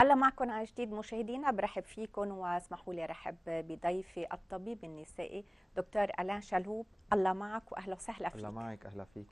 الله معكم على جديد مشاهدينا برحب فيكم واسمحوا لي رحب بضيفي الطبيب النسائي دكتور ألان شلهوب. الله معك وأهلا وسهلا فيك. الله معك أهلا فيك.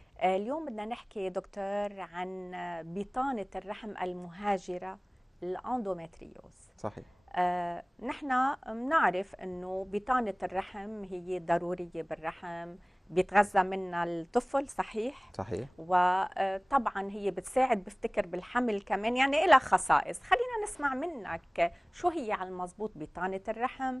اليوم بدنا نحكي دكتور عن بطانة الرحم المهاجرة الاندومتريوز صحيح. آه نحن بنعرف إنه بطانة الرحم هي ضرورية بالرحم بيتغذى منها الطفل صحيح؟ صحيح. وطبعا هي بتساعد بفتكر بالحمل كمان يعني لها خصائص. خلينا نسمع منك شو هي على المضبوط بطانة الرحم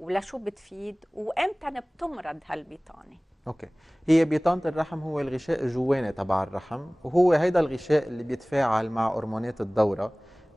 ولشو بتفيد وإمتى بتمرض هالبطانة؟ okay. هي بطانة الرحم هو الغشاء الجواني تبع الرحم وهو هيدا الغشاء اللي بيتفاعل مع هرمونات الدورة.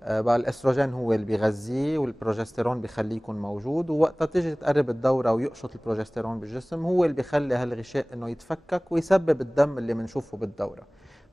بقى الأستروجين هو اللي بيغذيه والبروجستيرون بيخليه يكون موجود. ووقتها تيجي تقرب الدورة ويقشط البروجستيرون بالجسم هو اللي بيخلي هالغشاء إنه يتفكك ويسبب الدم اللي بنشوفه بالدورة.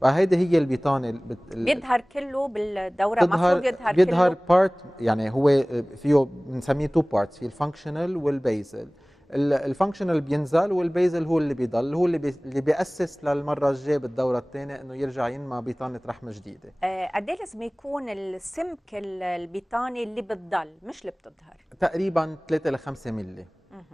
فهيدي هي البطانه بت... بيظهر كله بالدورة المفروض يظهر بيظهر part يعني هو فيه بنسميه two parts في ال functional وال basal ال functional بينزل وال basal هو اللي بيضل هو اللي بي اللي بيأسس للمرة الجاية بالدورة الثانية إنه يرجع ينمى بطانه رحم جديدة. آه قد إيه لازم يكون السمك البطانه اللي بتضل مش اللي بتظهر؟ تقريبا 3 ل 5 ملي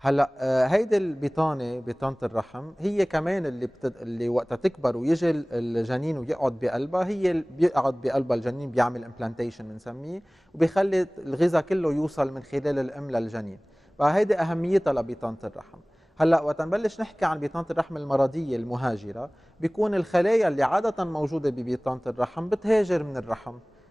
هلأ آه هيدي البطانه بطانه الرحم هي كمان اللي بتد... اللي وقتها تكبر ويجي الجنين ويقعد بقلبها هي بيقعد بقلبها الجنين بيعمل implantation بنسميه وبيخلي الغذاء كله يوصل من خلال الام للجنين. فهيدي أهميتها لبطانه الرحم. هلأ وقت نبلش نحكي عن بطانه الرحم المرضية المهاجرة. بيكون الخلايا اللي عادة موجودة ببطانه الرحم بتهاجر من الرحم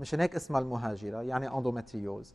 مشان هيك اسمها المهاجرة يعني اندومتريوز آه،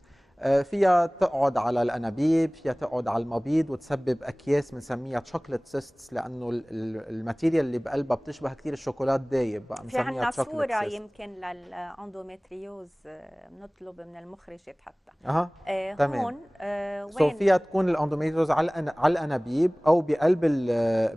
فيها تقعد على الأنابيب فيها تقعد على المبيض وتسبب أكياس بنسميها chocolate cysts لأنه ال material اللي بقلبها بتشبه كثير الشوكولات دايب بقى في عندنا صوره يمكن لل endométriose آه، بنطلب من المخرج يتحطها أها آه تمام. هون آه وين؟ فيها تكون ال endométriose على على الأنابيب أو بقلب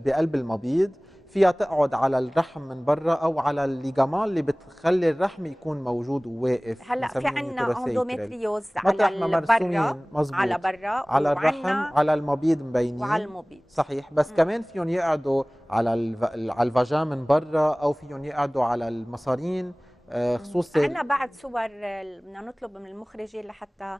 بقلب المبيض فيها تقعد على الرحم من برا أو على ال ligament اللي بتخلي الرحم يكون موجود وواقف هلأ في عندنا endométriose على برا على برا على الرحم على المبيض مبينين. وعلى المبيض. صحيح. بس م. كمان فيهم يقعدوا على على ال vagin من برا أو فيهم يقعدوا على المصارين. آه، خصوصي عندنا بعض صور بدنا نطلب من المخرجة لحتى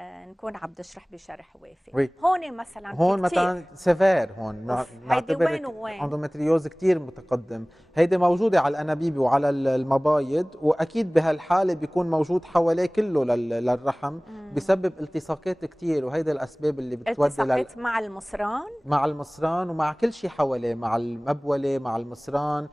نكون عم نشرح بشرح وافي. oui. هون مثلا هون مثلا sévère هون هيدي وين وين؟ endométriose كثير متقدم. هيدي موجودة على الأنابيب وعلى المبايض وأكيد بهالحالة بيكون موجود حواليه كله للرحم بسبب التصاقات كثير وهيدي الأسباب اللي بتودي التصاقات لل... مع المصران؟ مع المصران ومع كل شيء حواليه مع المبولة مع المصران. آه،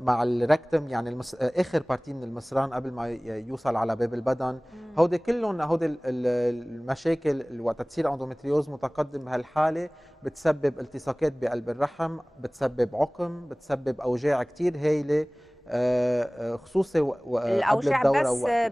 مع ال rectum يعني المس... آه، آخر partie من المصران قبل ما يوصل على باب البدن. هودي كلهم هودي المشاكل وقت تصير endométriose متقدم بهالحالة بتسبب التصاقات بقلب الرحم بتسبب عقم بتسبب أوجاع كثير هايلة آه، خصوصي الاوجاع قبل الدورة بس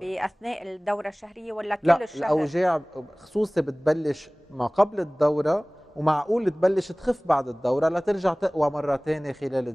بأثناء الدورة الشهرية ولا كل لا الشهر؟ الأوجاع خصوصي بتبلش ما قبل الدورة ومعقول تبلش تخف بعد الدورة لترجع تقوى مرة ثانية خلال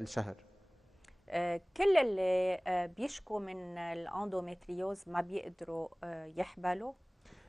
الشهر. آه، كل اللي آه، بيشكوا من ال endométriose ما بيقدروا آه، يحبلوا؟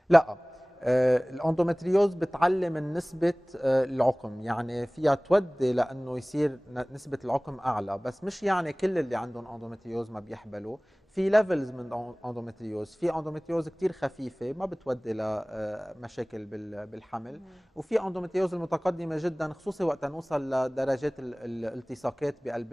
لا ال endométriose بتعلي من نسبة العقم. يعني فيها تودي لأنه يصير نسبة العقم أعلى بس مش يعني كل اللي عندهم endométriose ما بيحبلوا. في levels من endométriose في endométriose كثير خفيفة ما بتودي لمشاكل بالحمل. وفي endométriose المتقدمة جدا خصوصي وقت نوصل لدرجات الالتصاقات بقلب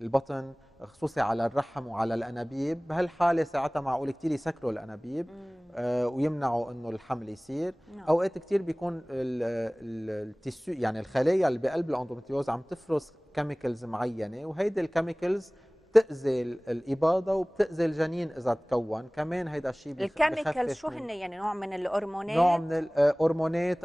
البطن خصوصي على الرحم وعلى الأنابيب. بهالحالة ساعتها معقول كثير يسكروا الأنابيب آه ويمنعوا إنه الحمل يصير. نعم. أوقات كثير بيكون ال tissu يعني الخلايا اللي بقلب ال endométriose عم تفرز chemicals معينة وهيدي ال chemicals بتأذي الإباضة وبتأذي الجنين إذا تكون. كمان هيدا الشيء ال chemical شو هن يعني نوع من الهرمونات نوع من الهرمونات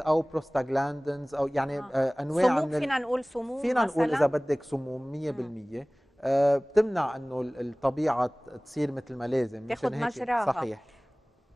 أو بروستاجلاندنز أو يعني آه. آه، أنواع سموم؟ من فينا نقول سموم فينا نقول إذا بدك سموم 100% آه بتمنع إنه الطبيعة تصير مثل ما لازم تاخذ مجراها. صحيح.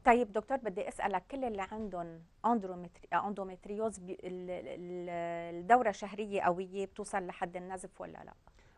طيب دكتور بدي أسألك كل اللي عندهم endométriose الدورة شهرية قوية بتوصل لحد النزف ولا لا؟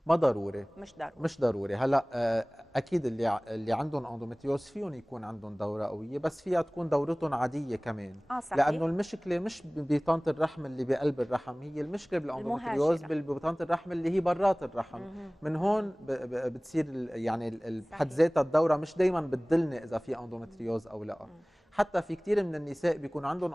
ما ضروري مش ضروري مش ضروري هلا آه، أكيد اللي اللي عندهم endométriose فيهم يكون عندهم دورة قوية بس فيها تكون دورتهم عادية كمان آه صحيح لأنه المشكلة مش ببطانه الرحم اللي بقلب الرحم هي المشكلة بال endométriose المهاجرة. ببطانه الرحم اللي هي برات الرحم مهم. من هون بتصير يعني بحد. ذاتها الدورة مش دائما بتدلني إذا في endométriose أو لا مم. حتى في كثير من النساء بيكون عندهم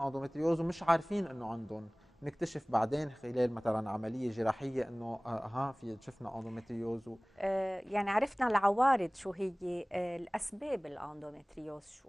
endométriose ومش عارفين إنه عندهم نكتشف بعدين خلال مثلا عملية جراحية إنه آه ها في شفنا endométriose و... آه، يعني عرفنا العوارض شو هي آه، الأسباب ال endométriose شو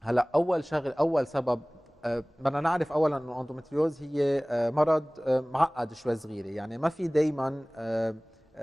هلأ أول شغل أول سبب آه، بدنا نعرف اولا إنه endométriose هي آه، مرض آه، معقد شوي صغيرة يعني ما في دائما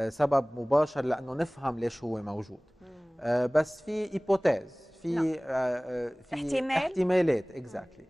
سبب مباشر لإنه نفهم ليش هو موجود مم. آه، بس في hypothèses في نعم. آه، آه، في احتمال؟ احتمالات exactly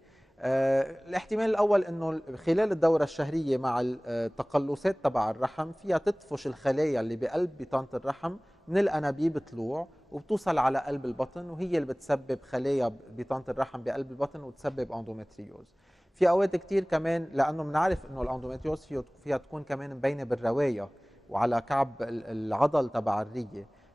الاحتمال الأول إنه خلال الدورة الشهرية مع التقلصات تبع الرحم فيها تدفش الخلايا اللي بقلب بطانة الرحم من الأنابيب طلوع وبتوصل على قلب البطن وهي اللي بتسبب خلايا بطانة الرحم بقلب البطن وتسبب endométriose في أوقات كتير كمان لأنه بنعرف إنه ال endométriose فيه فيها تكون كمان مبينه بالرية وعلى كعب ال- العضل تبع الرية. آه،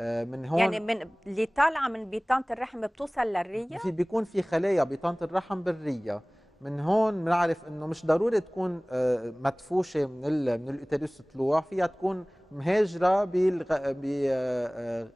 من هون يعني من اللي طالعة من بطانه الرحم بتوصل للرية؟ في بيكون في خلايا بطانه الرحم بالرية. من هون بنعرف إنه مش ضروري تكون آه، مدفوشة من ال من الاتريوس طلوع فيها تكون مهاجرة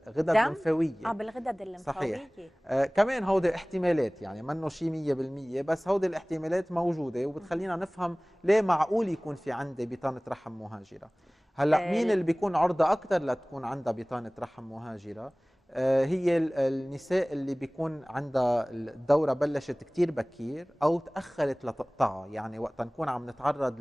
بغدد دم؟ لمفاوية. آه بالغدد الليمفاويه صحيح. آه كمان هودي احتمالات يعني منه شيء 100% بس هودي الاحتمالات موجودة وبتخلينا نفهم ليه معقول يكون في عندي بطانه رحم مهاجرة. هلأ آه، مين اللي بيكون عرضة أكثر لتكون عندها بطانة رحم مهاجرة؟ آه هي ال- النساء اللي بيكون عندها الدورة بلشت كتير بكير أو تأخرت لتقطعها يعني وقت نكون عم نتعرض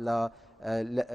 ل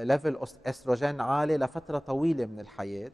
level أستروجين عالي لفترة طويلة من الحياة.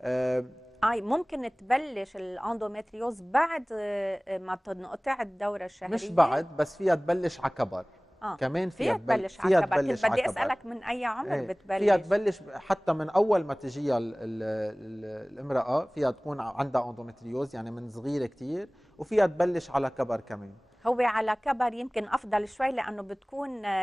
آه آي ممكن تبلش ال endométriose بعد آه، ما تنقطع الدورة الشهرية؟ مش بعد بس فيها تبلش على كبر. آه. كمان فيها تبل- تبلش فيها تبلش بدي. أسألك من أي عمر إيه، بتبلش فيها تبلش حتى من أول ما تجيها ال- ال- ال- الامرأة فيها تكون عندها endométriose يعني من صغيرة كتير وفيها تبلش على كبر كمان هو على كبر يمكن أفضل شوي لأنه بتكون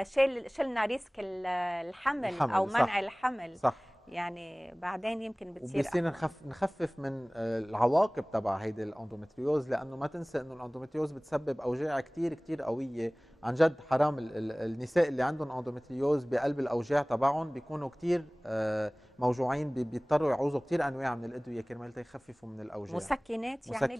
شيل شلنا risk ال- الحمل, الحمل، أو صح. منع الحمل صح يعني بعدين يمكن بتصير وبصير نخف نخفف من آه، العواقب تبع هيدي ال endométriose لأنه ما تنسى إنه ال endométriose بتسبب أوجاع كتير كتير قوية عن جد حرام ال- ال- النساء اللي عندهم endométriose بقلب الأوجاع تبعهم بيكونوا كتير آه، موجوعين بي- بيضطروا يعوزوا كتير أنواع من الأدوية. كرمال يخففوا من الأوجاع. مسكنات يعني مسكنات،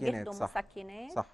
بياخذوا صح. مسكنات. صح.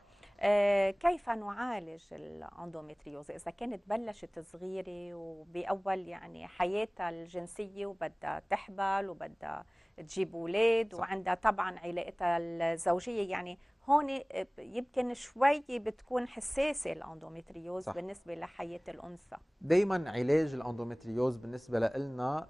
آه كيف نعالج ال endométriose؟ إذا كانت بلشت صغيرة وبأول يعني حياتها الجنسية وبدها تحبل وبدها تجيب أولاد. وعندها طبعا علاقتها الزوجية يعني هون آه، يمكن شوي بتكون حساسة ال endométriose صح. بالنسبة لحياة الأنثى دايما علاج ال endométriose بالنسبة لنا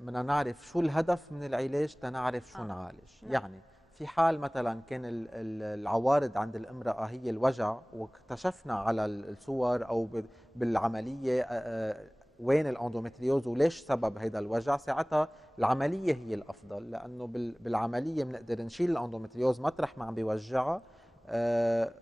بدنا نعرف شو الهدف من العلاج تنعرف شو آه. نعالج نعم. يعني في حال مثلا كان ال- ال- العوارض عند الامرأة هي الوجع واكتشفنا على ال- الصور أو بالعملية آه، آه، وين ال endométriose وليش سبب هذا الوجع؟ ساعتها العملية هي الأفضل لأنه بال- بالعملية بنقدر نشيل ال endométriose مطرح ما عم بيوجعها آه،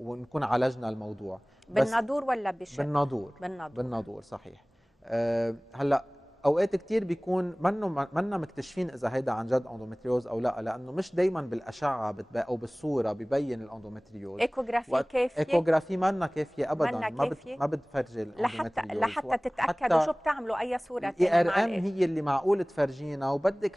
ونكون عالجنا الموضوع. بالنادور ولا بشق بالنادور بالنادور بالنادور صحيح. أه هلأ أوقات كتير بيكون منه منا مكتشفين إذا هيدا عن جد endométriose أو لأ لأنه مش دائما بالأشعة بتب... أو بالصورة ببين ال endométriose échographie كافية؟ échographie منا كافية ابدا. منا ما بت... كافية؟ ما بتفرجي لحتى لحتى تتأكدوا شو بتعملوا أي صورة ال I تانية RM هي اللي معقول تفرجينا وبدك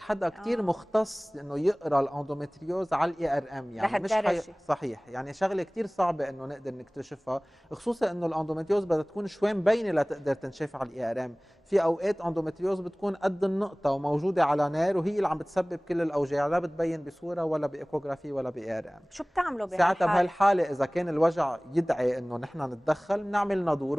حدا كتير آه. مختص إنه يقرأ ال endométriose على ال IRM يعني مش لهالدرجة. صحيح. يعني شغلة كتير صعبة إنه نقدر نكتشفها خصوصا إنه ال endométriose بدها تكون شوي مبينة لتقدر تنشاف على ال IRM. في أوقات endométriose بتكون قد النقطة وموجودة على nerf وهي اللي عم بتسبب كل الأوجاع لا بتبين بصورة ولا ب échographie ولا ب IRM. شو بتعملوا ساعتها بهالحالة؟ بهالحالة إذا كان الوجع يدعي إنه نحن نتدخل بنعمل نادور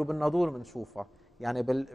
وبالنادور بنشوفها. يعني بال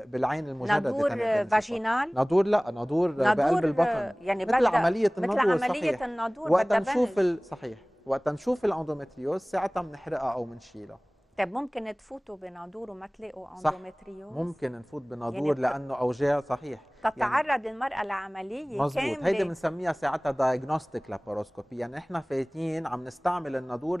بالعين المجردة نادور. vaginal نادور لا نادور, نادور بقلب البطن. يعني مثل عملية مثل النادور عملية صحيح. النادور وقت نشوف. ال... صحيح. وقت نشوف ال endométriose ساعتها بنحرقها أو بنشيلها. طيب ممكن تفوتوا بنادور وما تلاقوا صح. endométriose ممكن نفوت بنادور يعني لأنه أوجاع صحيح. تتعرض المرأة لعملية مزبوط كاملة. هيدي بنسميها ساعتها diagnostic laparoscopy يعني إحنا فايتين عم نستعمل النادور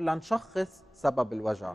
لنشخص سبب الوجع.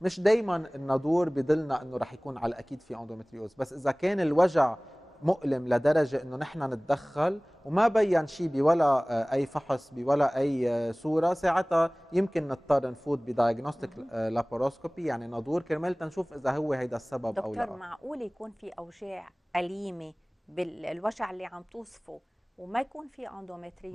مش دايما النادور بدلنا إنه رح يكون على الأكيد في endométriose بس إذا كان الوجع مؤلم لدرجة إنه نحن نتدخل وما بين شيء بولا آه، أي فحص بولا أي آه، صورة ساعتها يمكن نضطر نفوت ب diagnostic laparoscopy يعني ندور كرمال تنشوف إذا هو هيدا السبب أو لا. دكتور معقول يكون في أوجاع أليمة بالوجع اللي عم توصفه وما يكون في endométriose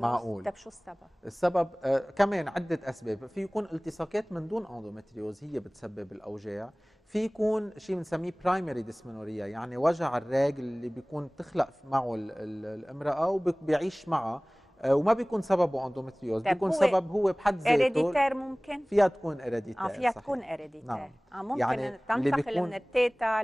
معقول. طيب شو السبب؟ السبب آه، كمان عدة أسباب. في يكون التصاقات من دون endométriose هي بتسبب الأوجاع. في يكون شيء بنسميه primary dysmenorrhea يعني وجع ال règles اللي بيكون تخلق معه ال- ال- الامرأة وبيعيش معها وما بيكون سببه endométriose بيكون سبب هو بحد ذاته héréditaire ممكن فيها تكون héréditaire آه فيها تكون héréditaire نعم. آه ممكن يعني تنتقل بيكون- من التيتا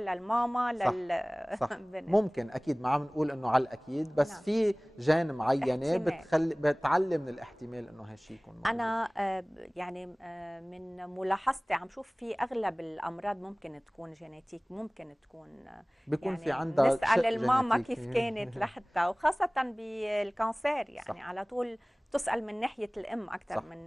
للماما صح. لل صح بنت. ممكن أكيد ما عم نقول إنه على الأكيد بس نعم. في جان معينة. بتخلي بتعلم من الاحتمال إنه هالشيء يكون موجود. أنا آه، يعني آه، من ملاحظتي عم شوف في أغلب الأمراض ممكن تكون génétique ممكن تكون آه، بيكون يعني في عندها نسأل الماما. كيف كانت لحتى وخاصة بال cancer يعني صح. على طول تسأل من ناحية الأم أكثر صح. من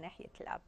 ناحية الأب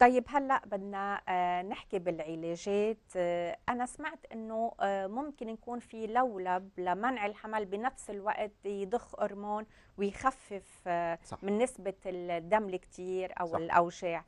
طيب هلأ بدنا آه، نحكي بالعلاجات آه، أنا سمعت إنه آه، ممكن يكون في لولب لمنع الحمل بنفس الوقت يضخ هرمون ويخفف صح. من نسبة الدم الكتير أو صح. الأوجاع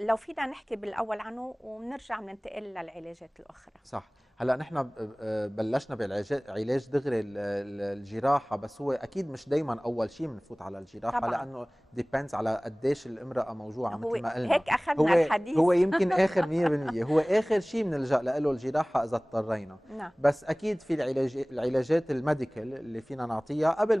لو فينا نحكي بالأول عنه ونرجع ننتقل للعلاجات الأخرى صح هلا نحن ب- بلشنا بالعلاج علاج دغري ال- ال- الجراحة بس هو أكيد مش دائما أول شيء بنفوت على الجراحة طبعاً. لأنه Depends على قديش الامراه موجوعة مثل ما قلنا. هيك أخذنا هو الحديث؟ هو يمكن آخر 100% هو آخر شيء بنلجا له الجراحة إذا اضطرينا. نعم. بس أكيد في العلاج العلاجات ال medical اللي فينا نعطيها قبل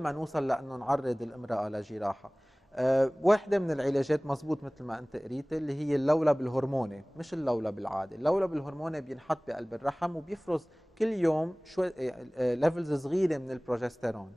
ما نوصل لأنه نعرض الامراه لجراحة. واحدة من العلاجات مزبوط مثل ما أنت قريت اللي هي اللولب الهرموني مش اللولب العادي اللولب الهرموني بينحط بقلب الرحم وبيفرز كل يوم شوي levels صغيرة من البروجستيرون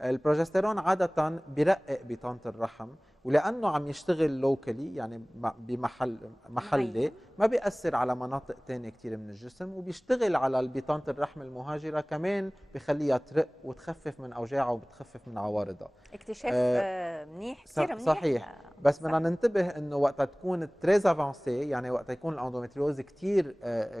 البروجستيرون عادة بيرقق بطانة الرحم ولأنه عم يشتغل locally يعني بمحل محلي معين. ما بيأثر على مناطق تانية كتير من الجسم وبيشتغل على بطانة الرحم المهاجرة كمان بخليها ترق وتخفف من أوجاعها وبتخفف من عوارضها اكتشاف آه، آه، منيح كثير منيح صحيح. آه، بس. بدنا ننتبه إنه وقتها تكون très avancée يعني وقتها يكون ال endométriose كتير آه،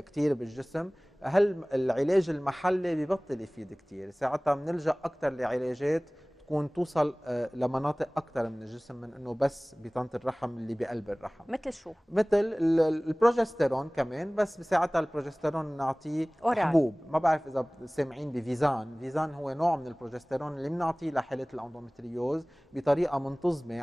كتير بالجسم هالعلاج المحلي ببطل يفيد كتير ساعتها بنلجأ أكثر لعلاجات تكون توصل آه، لمناطق أكثر من الجسم من إنه بس بطانه الرحم اللي بقلب الرحم. مثل شو؟ مثل ال- ال- البروجستيرون كمان بس بساعتها البروجستيرون نعطيه. حبوب. ما بعرف إذا سامعين ب Visanne. Visanne هو نوع من البروجستيرون اللي بنعطيه لحالة ال endométriose بطريقة منتظمة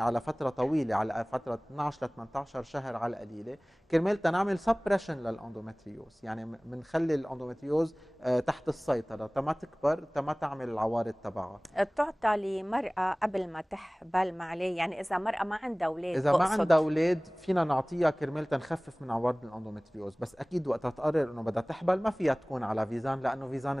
على فترة طويلة على فترة 12 ل 18 شهر على القليله كرمال تنعمل suppression لل endométriose يعني بنخلي ال endométriose آه، تحت السيطرة. تما تكبر تما تعمل العوارض تبعها. بتعطى لمرأة قبل ما تحبل ما عليه يعني إذا مرأة ما عندها أولاد إذا ما. عندها أولاد فينا نعطيها كرمال تنخفف من عوارض ال endométriose بس أكيد وقتها تقرر إنه بدها تحبل ما فيها تكون على Visanne لأنه Visanne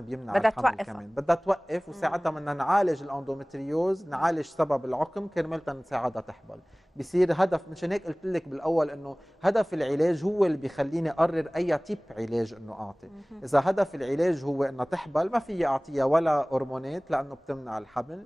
بيمنع بدها توقفها. كمان. بدها توقف وساعتها بدنا نعالج ال endométriose نعالج سبب العقم كرمال تنساعدها تحبل. بصير هدف مشان هيك قلت لك بالأول إنه هدف العلاج هو اللي بيخليني أقرر أي تيب علاج إنه أعطي. إذا هدف العلاج هو انها تحبل ما في أعطيها ولا هرمونات لأنه بتمنع الحمل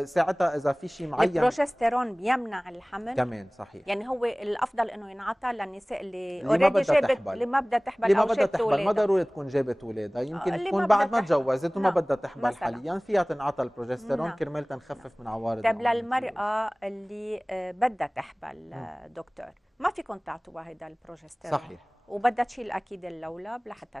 ساعتها إذا في شيء معين. البروجستيرون بيمنع الحمل؟ كمان صحيح. يعني هو الأفضل إنه ينعطى للنساء اللي اللي ما بدها جابت تحبل. اللي ما بدها تحبل اللي ما بدها تحبل. ما ضروري تكون جابت ولادها. يمكن اللي تكون بعد ما. تجوزت وما نعم. بدها تحبل مثلاً. حاليا. فيها تنعطى البروجستيرون نعم. كرمال تنخفف من عوارض طيب. للمرأة اللي آه، بدها تحبل آه، دكتور ما فيكم تعطوها هيدا البروجستيرون؟ صحيح. وبدها تشيل أكيد اللولب لحتى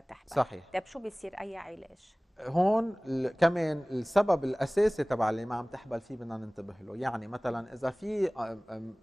تحبل. صحيح. طيب شو بيصير؟ أي علاج؟ هون كمان السبب الأساسي تبع اللي ما عم تحبل فيه بدنا ننتبه له. يعني مثلا إذا في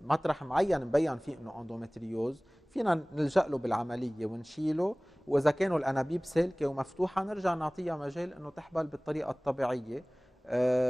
مطرح معين مبين فيه إنه endométriose فينا نلجأ له بالعملية ونشيله. وإذا كانوا الأنابيب سالكة ومفتوحة نرجع نعطيها مجال إنه تحبل بالطريقة الطبيعية.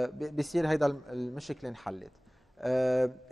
ب- بصير هيدا الم- المشكلة انحلت.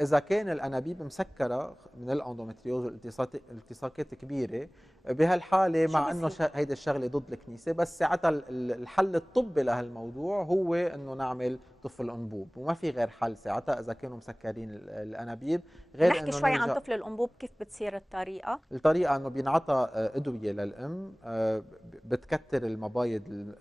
إذا كان الأنابيب مسكرة من الاندومتريوز والالتصاقات الالتصاقات كبيرة بهالحالة مع إنه هيدي الشغلة ضد الكنيسة بس ساعتها ال- ال- الحل الطبي لهالموضوع هو إنه نعمل طفل أنبوب وما في غير حل ساعتها إذا كانوا مسكرين ال- الأنابيب غير نحكي شوي عن طفل الأنبوب كيف بتصير الطريقة؟ الطريقة إنه بينعطى آه، أدوية للأم آه، بتكتر المبايض ال-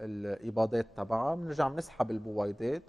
الإباضات تبعها بنرجع بنسحب البويضات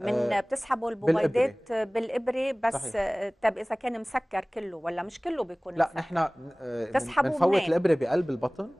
من آه، بتسحبوا البويضات بالإبرة بس صحيح. آه، طب إذا كان مسكر كله ولا مش كله بيكون لا مسكر؟ نحن آه، بن- تسحبوا بنفوت؟ الإبرة بقلب البطن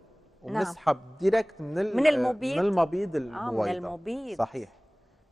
وبنسحب direct من ال- من المبيض؟ من المبيض آه من البويضه المبيض صحيح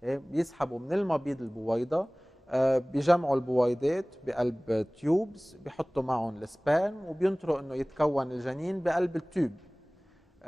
إيه، بيسحبوا من المبيض البويضه آه، بيجمعوا البويضات بقلب tubes بيحطوا معهم ال sperm وبينطروا إنه يتكون الجنين بقلب ال tube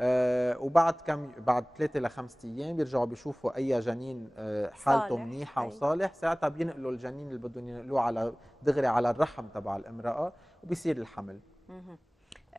آه وبعد كم بعد ثلاثة لخمسة أيام بيرجعوا بيشوفوا أي جنين آه حالته صالح، منيحة أي. وصالح ساعتها بينقلوا الجنين اللي بدهم ينقلوه على دغري على الرحم تبع الامرأة وبيصير الحمل.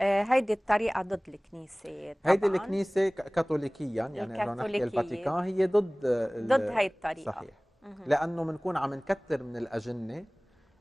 آه، هيدي الطريقة ضد الكنيسة هيدي طبعاً. الكنيسة ك- كاثوليكيا يعني لو نحكي. الفاتيكان هي ضد ضد هاي الطريقة صحيح. لأنه بنكون عم نكتر من الأجنة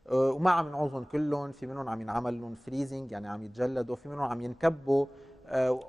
آه، وما عم نعوزهم كلهم في منهم عم ينعمل لهم freezing يعني عم يتجلدوا في منهم عم ينكبوا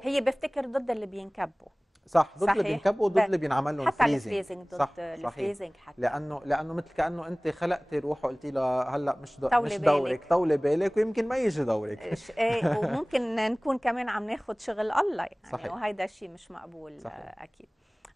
هي بفتكر ضد اللي بينكبوا صح ضد اللي. بينكبوا وضد اللي بينعمل لهم حتى freezing ال freezing ضد صح ال freezing حتى لأنه لأنه مثل كأنه أنت خلقتي روح وقلتي لها هلأ مش دو مش. دورك طولي بالك ويمكن ما يجي دورك إيه وممكن نكون كمان عم ناخذ شغل الله يعني صحيح. وهيدا شيء مش مقبول صحيح. آه، أكيد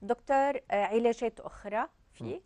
دكتور آه، علاجات أخرى في آه،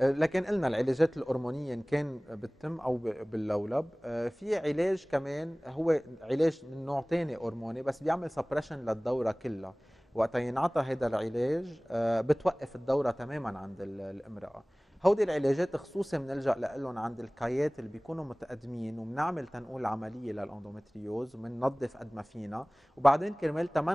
لكن قلنا العلاجات الهرمونيه إن كان بالتم أو باللولب آه، في علاج كمان هو علاج من نوع ثاني هرموني بس بيعمل suppression للدورة كلها وقتا ينعطى هذا العلاج آه، بتوقف الدورة تماما عند ال- الامرأة هودي العلاجات خصوصا بنلجأ لهم عند ال case ات اللي بيكونوا متقدمين وبنعمل تنقول عملية لل endométriose وبننظف قد ما فينا وبعدين كرمالتها ما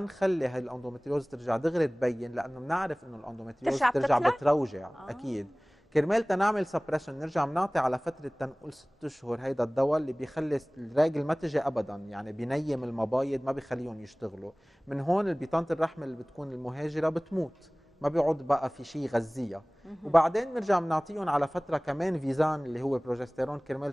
نخلي هاي ال endométriose ترجع دغري تبين لأنه بنعرف إنه ال endométriose ترجع ترجع؟ بتروجع آه. أكيد كرمال تنعمل suppression نرجع بنعطي على فترة تنقول ست اشهر هيدا الدواء اللي بيخلي ال règle ما تجي ابدا يعني بينيم المبايض ما بيخليهم يشتغلوا. من هون البيطانة الرحم اللي بتكون المهاجرة بتموت ما بيقعد بقى في شيء يغذيها. وبعدين بنرجع بنعطيهم على فترة كمان Visanne اللي هو بروجستيرون كرمال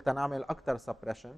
تنعمل أكثر suppression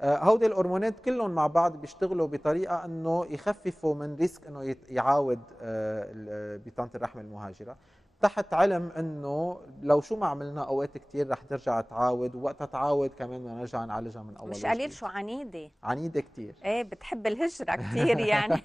هودي الهرمونات كلهم مع بعض بيشتغلوا بطريقة إنه يخففوا من risk إنه يعاود آه، ال- بيطانة الرحم المهاجرة. تحت علم إنه لو شو ما عملنا أوقات كثير رح ترجع تعاود ووقتها تعاود كمان بدنا نرجع نعالجها من أول مش. قليل شو عنيدة. عنيدة كثير إيه بتحب الهجرة كثير يعني.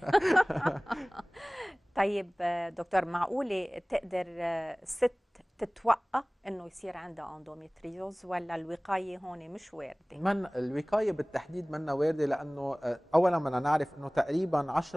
طيب دكتور معقولة تقدر آه، ست تتوقع إنه يصير عندها endométriose ولا الوقاية هون مش واردة؟ من الوقاية بالتحديد منا واردة لأنه آه، اولا بدنا نعرف إنه تقريبا 10%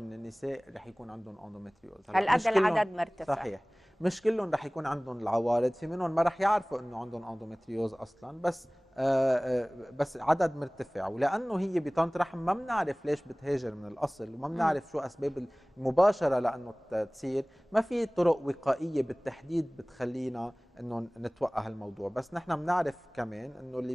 من النساء رح يكون عندهم endométriose هلأ هالقد العدد مرتفع. صحيح. مش كلهم رح يكون عندهم العوارض في منهم ما رح يعرفوا إنه عندهم endométriose أصلا بس آه آه بس عدد مرتفع. ولأنه هي بطانه رحم ما بنعرف ليش بتهاجر من الأصل وما بنعرف شو أسباب المباشرة لأنه تصير. ما في طرق وقائية بالتحديد بتخلينا إنه نتوقع هالموضوع. بس نحن بنعرف كمان إنه اللي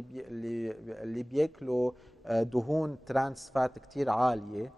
بي اللي اللي بياكلوا آه، دهون trans fat كثير عالية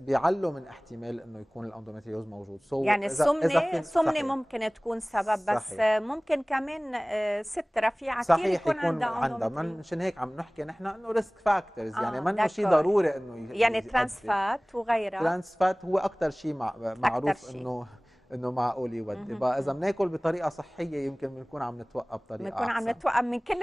بيعلوا من احتمال إنه يكون ال endométriose موجود so يعني سمنة صحيح. ممكن تكون سبب بس صحيح. آه، ممكن كمان آه، ست رفيعة كثير يكون يكون عندها عندها endométriose. من مشان هيك عم نحكي نحن إنه risk factors آه، يعني منه شيء. ضروري إنه يعني. trans fat وغيرها trans fat هو أكثر شيء مع معروف. إنه إنه معقول يودي. بقى إذا بناكل بطريقة صحية يمكن بنكون عم نتوقع بطريقة بنكون عم. نتوقع من كل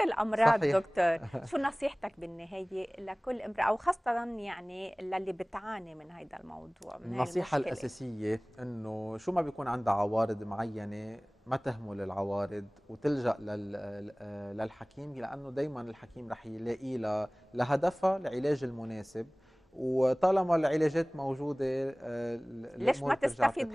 الأمراض صحيح. دكتور شو نصيحتك بالنهاية لكل امرأة وخاصة يعني للي بتعاني من هذا الموضوع من المشكلة. الأساسية إنه شو ما بيكون عندها عوارض معينة ما تهمل العوارض وتلجأ لل- للحكيم لأنه دايما الحكيم رح يلاقي لها لهدفها العلاج المناسب وطالما العلاجات موجودة آه، ليش ما تستفيد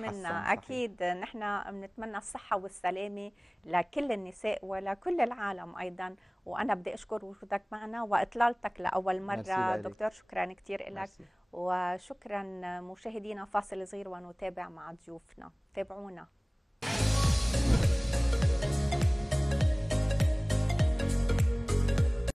صحيح. أكيد نحن بنتمنى الصحة والسلامة لكل النساء ولكل العالم أيضا وأنا بدي أشكر وجودك معنا وإطلالتك لأول مرة. دكتور شكرا كثير لك. وشكرا مشاهدينا فاصل صغير ونتابع مع ضيوفنا تابعونا